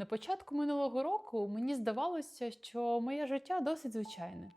На початку минулого року мені здавалося, що моє життя досить звичайне.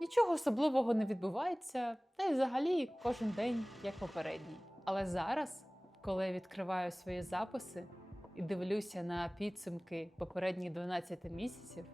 Нічого особливого не відбувається, та й взагалі кожен день як попередній. Але зараз, коли я відкриваю свої записи і дивлюся на підсумки попередніх 12 місяців,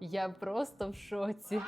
я просто в шоці.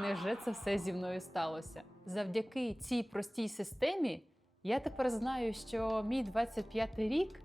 Невже це все зі мною сталося? Завдяки цій простій системі я тепер знаю, що мій 25-й рік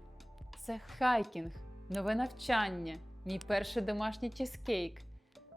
це хайкінг, нове навчання, мій перший домашній чизкейк,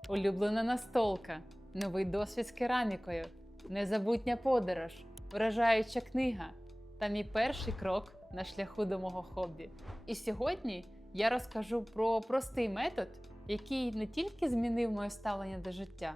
улюблена настолка, новий досвід з керамікою, незабутня подорож, вражаюча книга та мій перший крок на шляху до мого хобі. І сьогодні я розкажу про простий метод, який не тільки змінив моє ставлення до життя,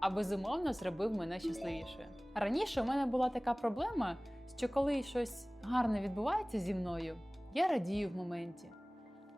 а безумовно зробив мене щасливішою. Раніше у мене була така проблема, що коли щось гарне відбувається зі мною, я радію в моменті.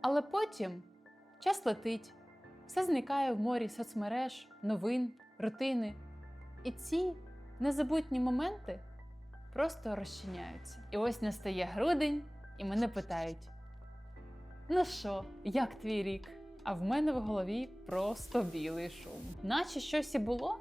Але потім час летить, все зникає в морі соцмереж, новин, рутини. І ці незабутні моменти просто розчиняються. І ось настає грудень, і мене питають: Ну що, як твій рік? А в мене в голові просто білий шум. Наче щось і було,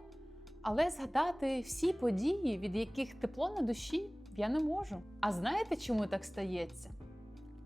але згадати всі події, від яких тепло на душі, я не можу. А знаєте, чому так стається?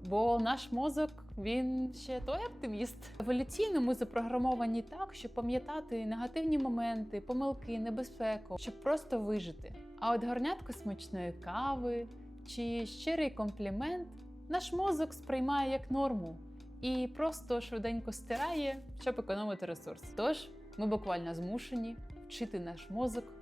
Бо наш мозок він ще той оптиміст. Еволюційно ми запрограмовані так, щоб пам'ятати негативні моменти, помилки, небезпеку, щоб просто вижити. А от горнятко смачної кави чи щирий комплімент наш мозок сприймає як норму і просто швиденько стирає, щоб економити ресурс. Тож ми буквально змушені вчити наш мозок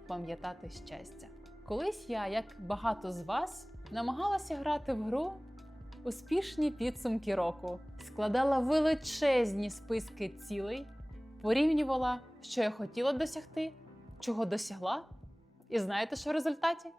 пам'ятати щастя. Колись я, як багато з вас, намагалася грати в гру успішні підсумки року, складала величезні списки цілей, порівнювала, що я хотіла досягти, чого досягла. І знаєте, що в результаті?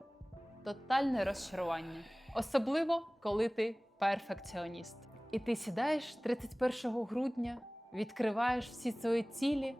Тотальне розчарування. Особливо, коли ти перфекціоніст. І ти сідаєш 31 грудня, відкриваєш всі свої цілі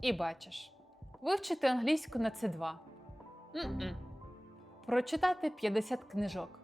і бачиш: вивчити англійську на C2. М-м. Прочитати 50 книжок.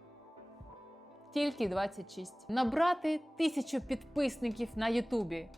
Тільки 26. Набрати тисячу підписників на Ютубі.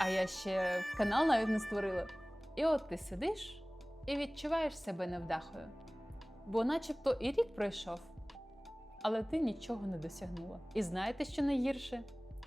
А я ще канал навіть не створила. І от ти сидиш і відчуваєш себе невдахою. Бо начебто і рік пройшов, але ти нічого не досягнула. І знаєте, що найгірше?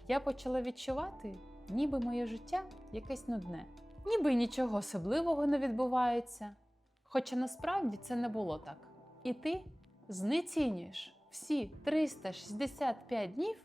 Я почала відчувати, ніби моє життя якесь нудне, ніби нічого особливого не відбувається. Хоча насправді це не було так. І ти знецінюєш всі 365 днів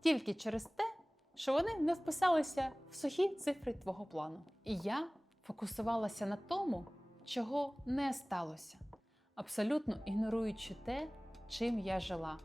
тільки через те, що вони не вписалися в сухі цифри твого плану. І я фокусувалася на тому, чого не сталося, абсолютно ігноруючи те, чим я жила.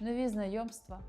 Нові знайомства,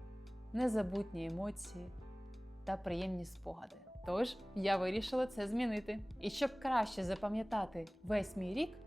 незабутні емоції та приємні спогади. Тож я вирішила це змінити. І щоб краще запам'ятати весь мій рік,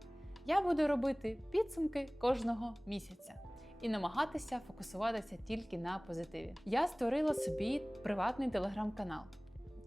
я буду робити підсумки кожного місяця і намагатися фокусуватися тільки на позитиві. Я створила собі приватний телеграм-канал.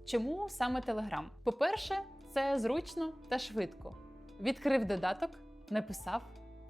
Чому саме Телеграм? По-перше, це зручно та швидко. Відкрив додаток, написав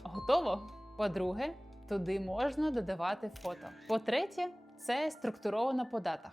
готово. По-друге, туди можна додавати фото. По-третє, це структуровано по датах.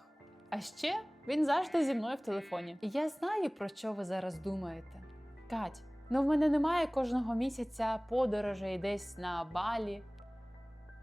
А ще він завжди зі мною в телефоні. І я знаю, про що ви зараз думаєте. Кать, ну в мене немає кожного місяця подорожей десь на балі.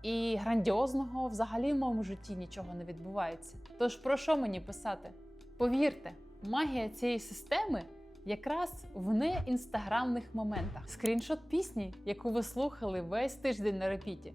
І грандіозного взагалі в моєму житті нічого не відбувається. Тож про що мені писати? Повірте, магія цієї системи якраз в неінстаграмних моментах. Скріншот пісні, яку ви слухали весь тиждень на репіті.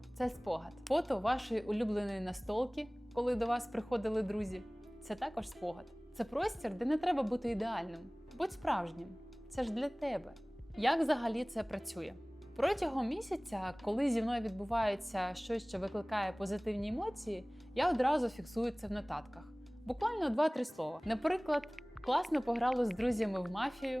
Це спогад. Фото вашої улюбленої настолки, коли до вас приходили друзі. Це також спогад. Це простір, де не треба бути ідеальним. Будь справжнім. Це ж для тебе. Як взагалі це працює? Протягом місяця, коли зі мною відбувається щось, що викликає позитивні емоції, я одразу фіксую це в нотатках. Буквально 2-3 слова. Наприклад, класно пограла з друзями в мафію,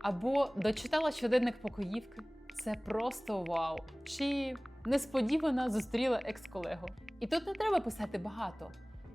або дочитала щоденник покоївки. Це просто вау! Чи несподівано зустріла екс-колегу. І тут не треба писати багато.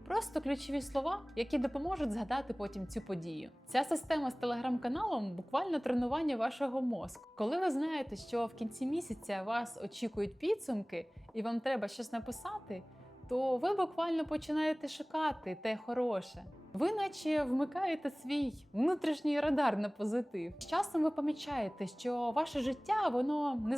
Просто ключові слова, які допоможуть згадати потім цю подію. Ця система з телеграм-каналом буквально тренування вашого мозку. Коли ви знаєте, що в кінці місяця вас очікують підсумки і вам треба щось написати, то ви буквально починаєте шукати те хороше. Ви наче вмикаєте свій внутрішній радар на позитив. З часом ви помічаєте, що ваше життя воно не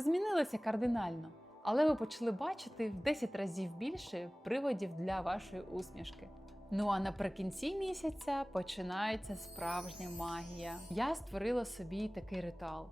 змінилося кардинально, але ви почали бачити в 10 разів більше приводів для вашої усмішки. Ну а наприкінці місяця починається справжня магія. Я створила собі такий ритуал: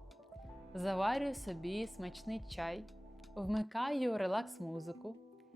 заварюю собі смачний чай, вмикаю релакс-музику.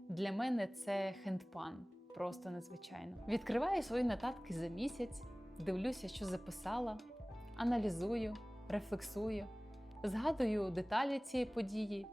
Для мене це хендпан, просто надзвичайно. Відкриваю свої нотатки за місяць, дивлюся, що записала, аналізую, рефлексую, згадую деталі цієї події,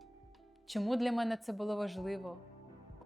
чому для мене це було важливо,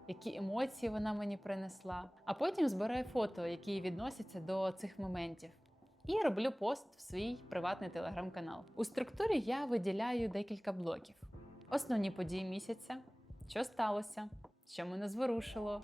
які емоції вона мені принесла. А потім збираю фото, які відносяться до цих моментів. І роблю пост в свій приватний телеграм-канал. У структурі я виділяю декілька блоків: основні події місяця, що сталося, що мене зворушило,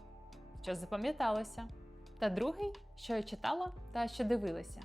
що запам'яталося. Та другий, що я читала та що дивилася.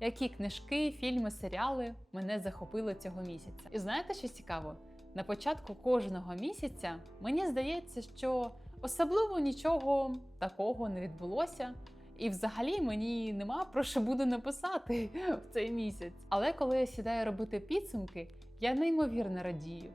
Які книжки, фільми, серіали мене захопили цього місяця. І знаєте, що цікаво? На початку кожного місяця мені здається, що особливо нічого такого не відбулося. І взагалі мені нема про що буду написати в цей місяць. Але коли я сідаю робити підсумки, я неймовірно радію.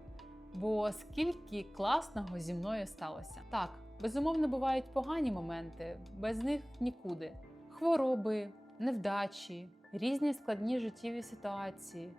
Бо скільки класного зі мною сталося. Так, безумовно, бувають погані моменти, без них нікуди. Хвороби, невдачі, різні складні життєві ситуації.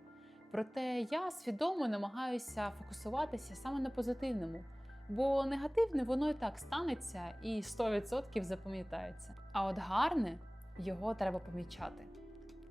Проте я свідомо намагаюся фокусуватися саме на позитивному, бо негативне воно і так станеться і 100% запам'ятається. А от гарне його треба помічати,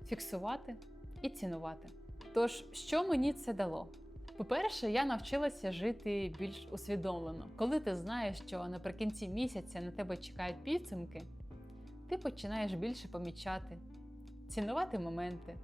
фіксувати і цінувати. Тож, що мені це дало? По-перше, я навчилася жити більш усвідомлено. Коли ти знаєш, що наприкінці місяця на тебе чекають підсумки, ти починаєш більше помічати, цінувати моменти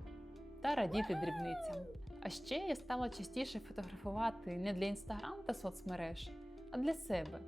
та радіти дрібницям. А ще я стала частіше фотографувати не для інстаграм та соцмереж, а для себе,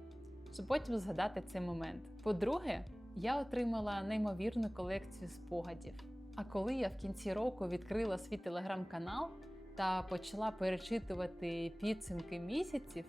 щоб потім згадати цей момент. По-друге, я отримала неймовірну колекцію спогадів. А коли я в кінці року відкрила свій телеграм-канал та почала перечитувати підсумки місяців,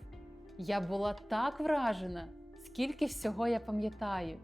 я була так вражена, скільки всього я пам'ятаю.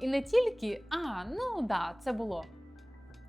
І не тільки, а, ну да, це було.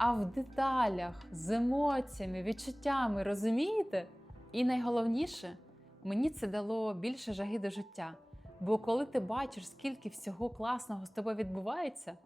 А в деталях, з емоціями, відчуттями, розумієте? І найголовніше, мені це дало більше жаги до життя. Бо коли ти бачиш, скільки всього класного з тобою відбувається,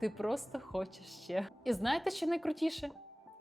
ти просто хочеш ще. І знаєте, що найкрутіше?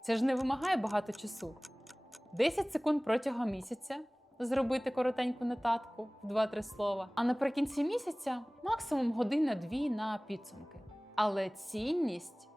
Це ж не вимагає багато часу. 10 секунд протягом місяця зробити коротеньку нотатку в 2-3 слова. А наприкінці місяця максимум година-дві на підсумки. Але цінність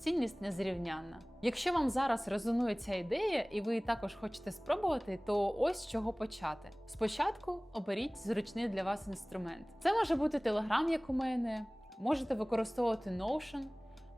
цінність незрівнянна. Якщо вам зараз резонує ця ідея, і ви також хочете спробувати, то ось з чого почати. Спочатку оберіть зручний для вас інструмент. Це може бути Telegram, як у мене, можете використовувати Notion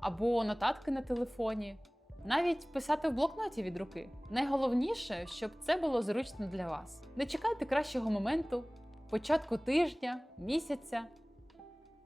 або нотатки на телефоні, навіть писати в блокноті від руки. Найголовніше, щоб це було зручно для вас. Не чекайте кращого моменту, початку тижня, місяця.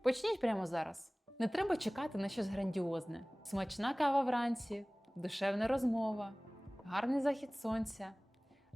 Почніть прямо зараз. Не треба чекати на щось грандіозне. Смачна кава вранці, душевна розмова, гарний захід сонця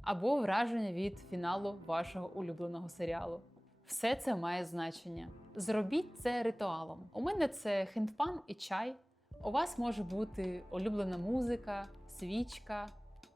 або враження від фіналу вашого улюбленого серіалу. Все це має значення. Зробіть це ритуалом. У мене це хендпан і чай. У вас може бути улюблена музика, свічка,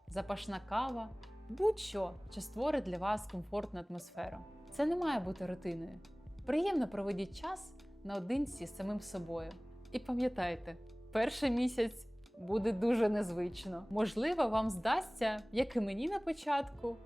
запашна кава, будь-що, що створить для вас комфортну атмосферу. Це не має бути рутиною. Приємно проведіть час наодинці з самим собою. І пам'ятайте, перший місяць буде дуже незвично. Можливо, вам здасться, як і мені на початку,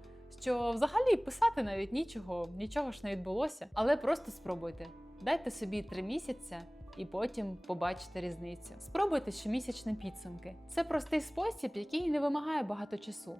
що взагалі писати навіть нічого, нічого ж не відбулося. Але просто спробуйте. Дайте собі три місяці і потім побачите різницю. Спробуйте щомісячні підсумки. Це простий спосіб, який не вимагає багато часу,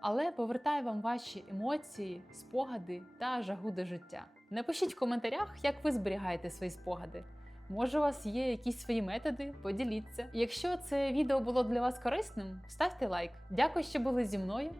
але повертає вам ваші емоції, спогади та жагу до життя. Напишіть в коментарях, як ви зберігаєте свої спогади. Може, у вас є якісь свої методи, поділіться. Якщо це відео було для вас корисним, ставте лайк. Дякую, що були зі мною.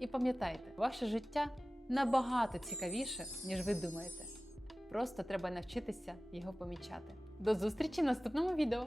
І пам'ятайте, ваше життя набагато цікавіше, ніж ви думаєте. Просто треба навчитися його помічати. До зустрічі в наступному відео!